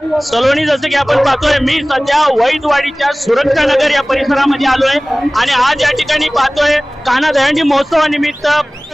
सलोनी जसं की आपण पाहतोय मी सध्या वैदवाडीच्या सुरक्षा नगर या परिसरामध्ये आलोय. आणि आज या ठिकाणी पाहतोय काना दहंडी महोत्सवानिमित्त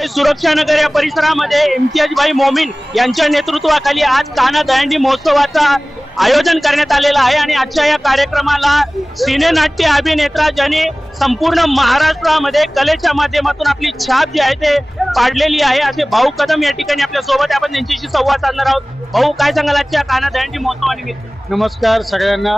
सुरक्षा नगर या परिसरामध्ये इम्तियाजभाई मोमीन यांच्या नेतृत्वाखाली आज काना दहंडी महोत्सवाचा आयोजन करण्यात आलेलं आहे आणि आजच्या या कार्यक्रमाला सिनेनाट्य अभिनेता ज्यांनी संपूर्ण महाराष्ट्रामध्ये कलेच्या माध्यमातून आपली छाप जी आहे ते पाडलेली आहे. असे भाऊ कदम या ठिकाणी आपल्यासोबत आपण त्यांच्याशी संवाद साधणार आहोत. भाऊ काय सांगाल आजच्या काना दहंडी महोत्सवानिमित्त? नमस्कार सगळ्यांना.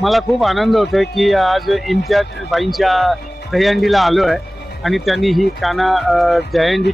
मला खूप आनंद होतोय की आज इम्तियाज बाईंच्या दहीहंडीला आलो आहे आणि त्यांनी ही काना अ,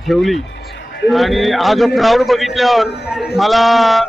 ठेवली. आणि हा जो क्राऊड बघितल्यावर मला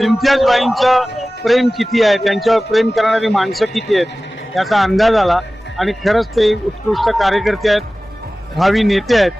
इम्तियाज भाईंचं प्रेम किती आहे त्यांच्यावर प्रेम करणारी माणसं किती आहेत याचा अंदाज आला. आणि खरंच ते उत्कृष्ट कार्यकर्ते आहेत भावी नेते आहेत.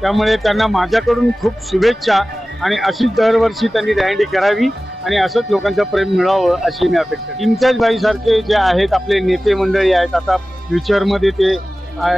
त्यामुळे त्यांना माझ्याकडून खूप शुभेच्छा आणि अशीच दरवर्षी त्यांनी रॅन्डी करावी आणि असंच लोकांचं प्रेम मिळावं अशी मी अपेक्षा इम्तियाज भाईसारखे जे आहेत आपले नेते मंडळी आहेत आता फ्युचरमध्ये ते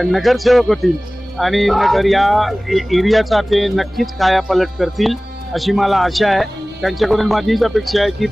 नगरसेवक होतील. आणि नगर या ए- एरियाचा ते नक्कीच कायापालट करतील अशी मला आशा आहे. त्यांच्याकडून माझी अपेक्षा आहे की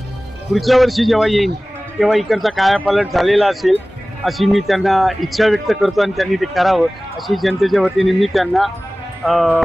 पुढच्या वर्षी जेव्हा येईन तेव्हा इकडचा कायापालट झालेला असेल अशी मी त्यांना इच्छा व्यक्त करतो आणि त्यांनी ते करावं अशी जनतेच्या वतीने मी त्यांना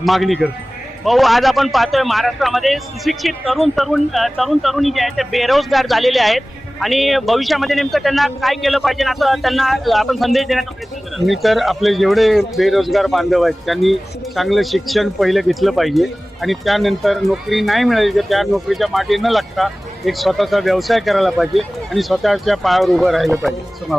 मागणी करतो. भाऊ आज आपण पाहतोय महाराष्ट्रामध्ये सुशिक्षित तरुण तरुण तरुण तरुणी जे आहेत ते बेरोजगार झालेले आहेत. आणि भविष्यामध्ये नेमकं त्यांना काय केलं पाहिजे असं त्यांना आपण संदेश देण्याचा प्रयत्न मी तर आपले जेवढे बेरोजगार बांधव आहेत त्यांनी चांगलं शिक्षण पहिलं घेतलं पाहिजे. आणि त्यानंतर नोकरी नाही मिळाली तर त्या नोकरीच्या मागे न लागता एक स्वतःचा व्यवसाय करायला पाहिजे आणि स्वतःच्या पायावर उभं राहिलं पाहिजे असं मला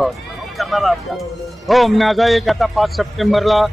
वाटतं. हो माझा एक आता पाच सप्टेंबरला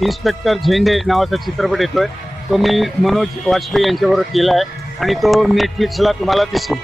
इन्स्पेक्टर झेंडे नावाचा चित्रपट येतोय. तो मी मनोज वाजपेयी यांच्याबरोबर केला आहे आणि तो नेटफ्लिक्सला तुम्हाला दिसेल.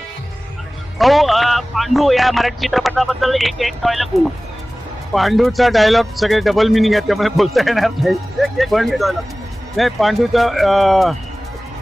अ, पांडू या मराठी चित्रपटाबद्दल एक एक टॉयला बोलू. पांडूचा डायलॉग सगळे डबल मिनिंग आहे त्यामुळे बोलता येणार नाही. पण नाही पांडूचा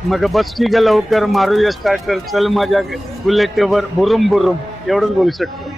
मग बस की ग लवकर मारूया स्टार्टर चल माझ्या बुलेटवर बुरुम बुरुम. एवढंच बोलू शकतो.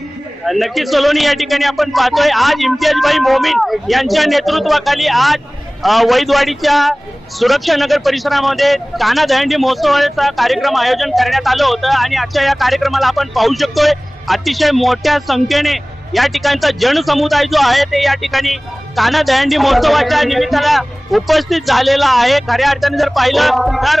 नक्कीच सलोनी या ठिकाणी आपण पाहतोय आज इम्तियाजभाई मोमीन यांच्या नेतृत्वाखाली आज वैदवाडीच्या सुरक्षा नगर परिसरामध्ये काना दहंडी महोत्सवाचा कार्यक्रम आयोजन करण्यात आलं होतं आणि आजच्या या कार्यक्रमाला आपण पाहू शकतोय अतिशय मोठ्या संख्येने या ठिकाणचा जनसमुदाय जो आहे ते या ठिकाणी काना दहंडी महोत्सवाच्या निमित्ताला उपस्थित झालेला आहे. खऱ्या अर्थाने जर पाहिलं तर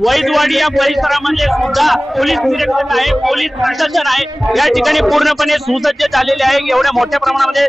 वैदवाडी या परिसरामध्ये सुद्धा पोलीस निरीक्षक आहे पोलीस प्रशासन आहे. या ठिकाणी पूर्णपणे सुसज्ज झालेले आहे. एवढ्या मोठ्या प्रमाणामध्ये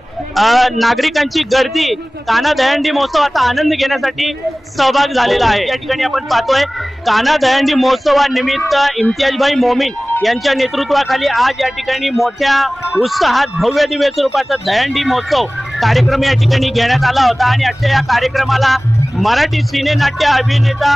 नागरिकांची गर्दी काना दहंडी महोत्सवाचा आनंद घेण्यासाठी सहभाग झालेला आहे. या ठिकाणी आपण पाहतोय काना दहंडी महोत्सवानिमित्त इम्तियाजभाई मोमीन यांच्या नेतृत्वाखाली आज या ठिकाणी मोठ्या उत्साहात भव्य दिव्य स्वरूपाचा दहंडी महोत्सव कार्यक्रम या ठिकाणी घेण्यात आला होता आणि आजच्या या कार्यक्रमाला मराठी सिनेनाट्य अभिनेता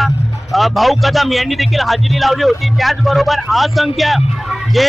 भाऊ कदम यांनी देखील हजेरी लावली होती. त्याचबरोबर असंख्य जे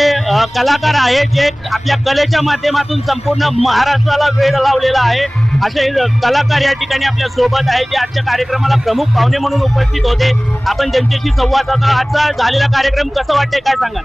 कलाकार आहे जे आपल्या कलेच्या माध्यमातून संपूर्ण महाराष्ट्राला वेळ लावलेला आहे असे कलाकार या ठिकाणी आपल्यासोबत आहे जे आजच्या कार्यक्रमाला प्रमुख पाहुणे म्हणून उपस्थित होते. आपण त्यांच्याशी संवाद साधला आजचा झालेला कार्यक्रम कसं वाटतंय काय सांगा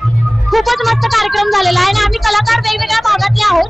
खूपच मस्त कार्यक्रम झालेला आहे आणि आम्ही कलाकार वेगवेगळ्या भागातले आहोत.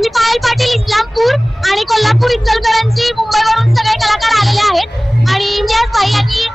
मी पायल पाटील इस्लामपूर आणि कोल्हापूर इचलकरांची मुंबईवरून सगळे कलाकार आलेले आहेत. आणि इम्तियाज भाई यांनी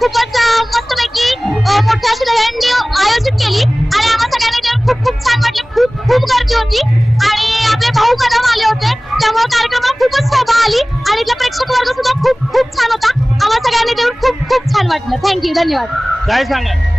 खूपच मस्तपैकी मोठ्या अशी दहीहंडी आयोजित केली. आणि आम्हा सगळ्यांना ते खूप खूप छान वाटले. खूप खूप गर्दी होती. आणि आपले भाऊ कदम आले होते. त्यामुळे कार्यक्रमाला खूपच शोभा आली. आणि इथला प्रेक्षक वर्ग सुद्धा खूप खूप छान होता. आम्हा सगळ्यांनी देऊन खूप खूप छान वाटलं. थँक्यू धन्यवाद. काय सांगा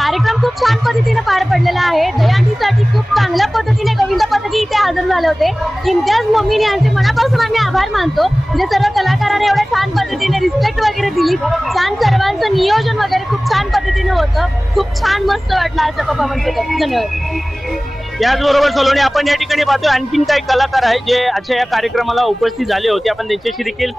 कार्यक्रम खूप छान पद्धतीने पार पडलेला आहे. दहीहंडीसाठी खूप चांगल्या पद्धतीने गोविंद पद्धती इथे हजर झाले होते. इम्तियाज मोमीन यांचे मनापासून आम्ही आभार मानतो. जे सर्व कलाकारांनी एवढ्या छान पद्धतीने रिस्पेक्ट वगैरे दिली. छान सर्वांचं नियोजन वगैरे खूप छान पद्धतीने होतं. खूप छान मस्त वाटलं असं परफॉर्मन्स धन्यवाद. त्याचबरोबर सोलोनी आपण या ठिकाणी पाहतोय आणखीन काही कलाकार आहे जे आजच्या या कार्यक्रमाला उपस्थित झाले होते. आपण त्यांच्याशी देखील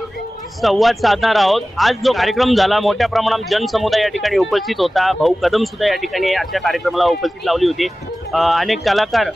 संवाद साधणार आहोत. आज जो कार्यक्रम झाला मोठ्या प्रमाणात जनसमुदाय या ठिकाणी उपस्थित होता. भाऊ कदम सुद्धा या ठिकाणी आजच्या कार्यक्रमाला उपस्थित लावली होती. अनेक कलाकार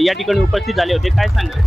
या ठिकाणी उपस्थित झाले होते. काय सांगा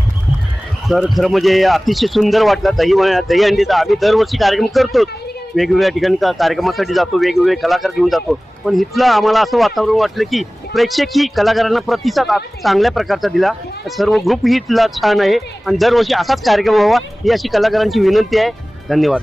तर खरं म्हणजे अतिशय सुंदर वाटलं. दही दहीहंडीचा आम्ही दरवर्षी कार्यक्रम करतोच. वेगवेगळ्या ठिकाणी का- कार्यक्रमासाठी जातो वेगवेगळे कलाकार घेऊन जातो. पण इथलं आम्हाला असं वातावरण वाटलं की प्रेक्षक ही कलाकारांना प्रतिसाद चांगल्या प्रकारचा दिला. सर्व ग्रुप ही इथला छान आहे आणि दरवर्षी असाच कार्यक्रम व्हावा ही अशी कलाकारांची विनंती आहे. धन्यवाद.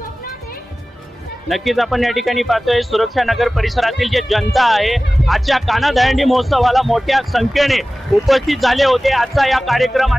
नक्कीच आपण या ठिकाणी पाहतोय सुरक्षा नगर परिसरातील जे जनता आहे आजच्या काना दहंडी महोत्सवाला मोठ्या संख्येने उपस्थित झाले होते. आजचा या कार्यक्रम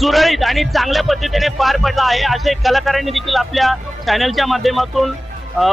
सुरळीत आणि चांगल्या पद्धतीने पार पडला आहे. असे कलाकारांनी देखील आपल्या चॅनलच्या माध्यमातून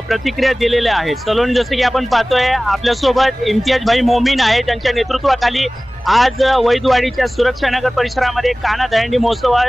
प्रतिक्रिया दिलेल्या आहेत. सलोन जसं की आपण पाहतोय आपल्यासोबत इम्तियाज भाई मोमीन आहे त्यांच्या नेतृत्वाखाली आज वैदवाडीच्या सुरक्षा नगर परिसरामध्ये काना दहंडी महोत्सवा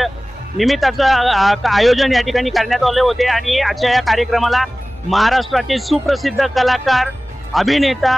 निमित्ताचं आयोजन या ठिकाणी करण्यात आले होते. आणि आजच्या या कार्यक्रमाला महाराष्ट्राचे सुप्रसिद्ध कलाकार अभिनेता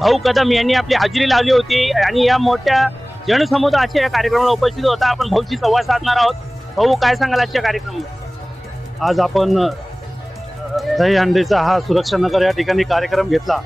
भाऊ कदम यांनी आपली हजेरी लावली होती. आणि या मोठ्या जनसमुदायाच्या या कार्यक्रमाला उपस्थित होता. आपण भाऊशी संवाद साधणार आहोत. भाऊ काय सांगाल आजच्या कार्यक्रमात आज आपण दही दहीहंडीचा हा सुरक्षा नगर या ठिकाणी कार्यक्रम घेतला.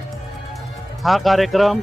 हा कार्यक्रम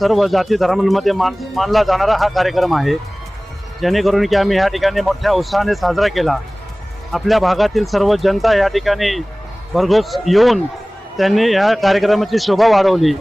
सर्व जाती धर्मांमध्ये मान मानला जाणारा हा कार्यक्रम आहे. जेणेकरून की आम्ही ह्या ठिकाणी मोठ्या उत्साहाने साजरा केला. आपल्या भागातील सर्व जनता या ठिकाणी भरघोस येऊन त्यांनी ह्या कार्यक्रमाची शोभा वाढवली.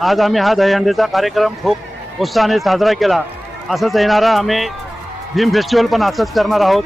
आज आम्ही हा दहीहंडीचा कार्यक्रम खूप उत्साहाने साजरा केला. असंच येणारा आम्ही भीम फेस्टिवल पण असंच करणार आहोत.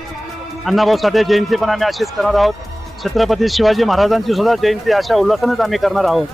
अण्णाभाऊ साठे जयंती पण आम्ही अशीच करणार आहोत. छत्रपती शिवाजी महाराजांची सुद्धा जयंती अशा उल्हासानेच आम्ही करणार आहोत.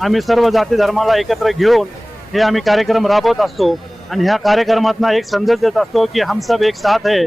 आम्ही सर्व जाती धर्माला एकत्र घेऊन हे आम्ही कार्यक्रम राबवत असतो आणि ह्या कार्यक्रमातना एक संदेश देत असतो की हम सब एक साथ आहे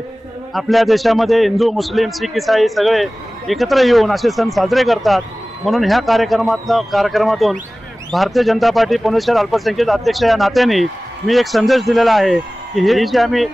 आपल्या देशामध्ये हिंदू मुस्लिम शीख इसाई सगळे एकत्र येऊन असे सण साजरे करतात. म्हणून ह्या कार्यक्रमातनं कार्यक्रमातून भारतीय जनता पार्टी पुणे शहर अल्पसंख्याक अध्यक्ष या नात्याने मी एक संदेश दिलेला आहे की हे जी आम्ही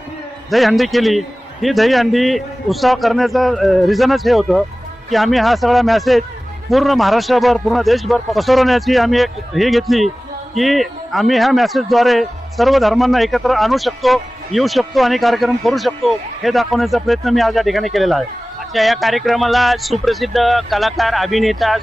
दहीहंडी केली ही दहीहंडी उत्साह करण्याचं रिझनच हे होतं की आम्ही हा सगळा मेसेज पूर्ण महाराष्ट्रभर पूर्ण देशभर पसरवण्याची आम्ही एक हे घेतली की आम्ही ह्या मेसेजद्वारे सर्व धर्मांना एकत्र आणू शकतो. येऊ शकतो आणि कार्यक्रम करू शकतो हे दाखवण्याचा प्रयत्न मी आज या ठिकाणी केलेला आहे. आजच्या या कार्यक्रमाला सुप्रसिद्ध कलाकार अभिनेता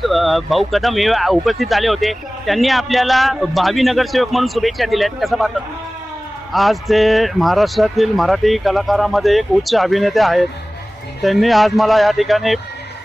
भाऊ कदम हे उपस्थित झाले होते. त्यांनी आपल्याला भावी नगरसेवक म्हणून शुभेच्छा दिल्यात कसं पाहतात आज ते महाराष्ट्रातील मराठी कलाकारामध्ये एक उच्च अभिनेते आहेत. त्यांनी आज मला या ठिकाणी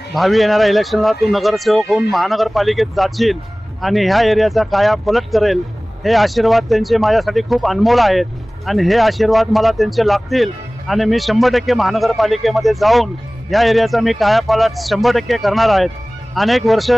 भावी येणाऱ्या इलेक्शनला तू नगरसेवक होऊन महानगरपालिकेत जाशील आणि ह्या एरियाचा काया पलट करेल हे आशीर्वाद त्यांचे माझ्यासाठी खूप अनमोल आहेत. आणि हे आशीर्वाद मला त्यांचे लागतील. आणि मी शंभर टक्के महानगरपालिकेमध्ये जाऊन या एरियाचा मी कायापालट शंभर टक्के करणार आहेत अनेक वर्ष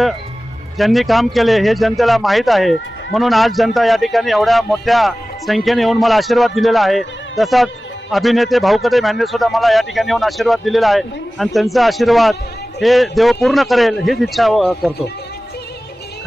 ज्यांनी काम केले हे जनतेला माहीत आहे. म्हणून आज जनता या ठिकाणी एवढ्या मोठ्या संख्येने येऊन मला आशीर्वाद दिलेला आहे. तसाच अभिनेते भाऊकदे यांनी सुद्धा मला या ठिकाणी येऊन आशीर्वाद दिलेला आहे. आणि त्यांचा आशीर्वाद हे देव पूर्ण करेल हीच इच्छा करतो.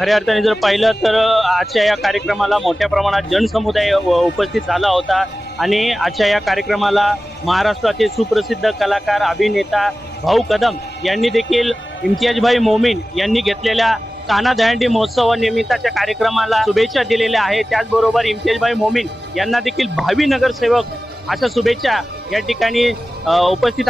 खऱ्या अर्थाने जर पाहिलं तर आजच्या या कार्यक्रमाला मोठ्या प्रमाणात जनसमुदाय व- उपस्थित झाला होता. आणि आजच्या या कार्यक्रमाला महाराष्ट्राचे सुप्रसिद्ध कलाकार अभिनेता भाऊ कदम यांनी देखील इम्तियाजभाई मोमीन यांनी घेतलेल्या काना दहंडी महोत्सव निमित्ताच्या कार्यक्रमाला शुभेच्छा दिलेल्या आहेत. त्याचबरोबर इम्तियाजभाई मोमीन यांना देखील भावी नगरसेवक अशा शुभेच्छा या ठिकाणी उपस्थित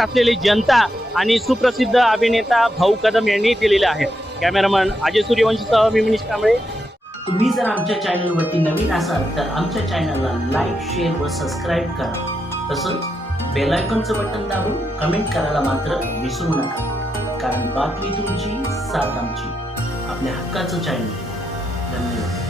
असलेली जनता आणि सुप्रसिद्ध अभिनेता भाऊ कदम यांनी दिलेल्या आहेत. कॅमेरामन अजय सूर्यवंशीसह मी मनीष कांबळे. तुम्ही जर आमच्या चॅनलवरती नवीन असाल तर आमच्या चॅनलला लाईक शेअर व सबस्क्राईब करा. तसंच बेलायकॉनचं बटन दाबून कमेंट करायला मात्र विसरू नका. कारण बातमी तुमची साथ आमची. आपल्या हक्काचं चॅनल धन्यवाद.